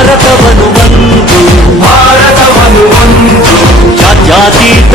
ಭಾರತವನ್ನು ಒಂದು. ಭಾರತವನ್ನು ಒಂದು. ಜಾತ್ಯಾತೀತ.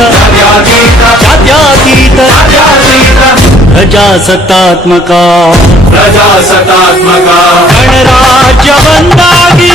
ಜಾತ್ಯತೀತ. ಪ್ರಜಾಸತ್ತಾತ್ಮಕ. ಪ್ರಜಾಸತ್ತಾತ್ಮಕ. ಗಣರಾಜ್ಯ ಬಂದಾಗಿ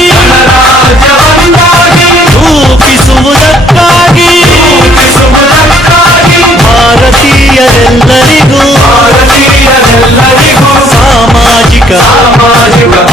ರೂಪಿಸುವುದಕ್ಕಾಗಿ. ಭಾರತೀಯರೆಲ್ಲರಿಗೂ. ಸಾಮಾಜಿಕ. ಸಾಮಾಜಿಕ.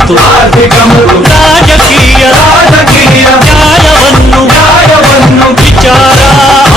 ಮತ್ತು ಆರ್ಥಿಕ ಮತ್ತು ರಾಜಕೀಯ ರಾಜಕೀಯ ನ್ಯಾಯವನ್ನು ನ್ಯಾಯವನ್ನು ವಿಚಾರ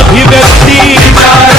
ಅಭಿವ್ಯಕ್ತಿ ವಿಚಾರ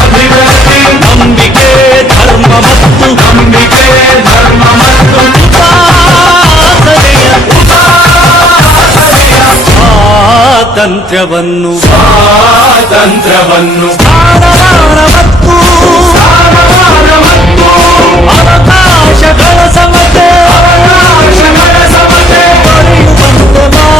ಅಭಿವ್ಯಕ್ತಿ ನಂಬಿಕೆ ಧರ್ಮ ಮತ್ತು ನಂಬಿಕೆ ಧರ್ಮ ಮತ್ತು ಉಪಾಸನೆಯ ಉಪಾಸನೆಯ ಸ್ವಾತಂತ್ರ್ಯವನ್ನು ಸ್ವಾತಂತ್ರ್ಯವನ್ನು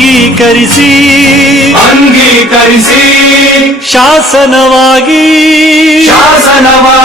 ಅಂಗೀಕರಿಸಿ. ಅಂಗೀಕರಿಸಿ. ಶಾಸನವಾಗಿ. ಶಾಸನವಾಗಿ.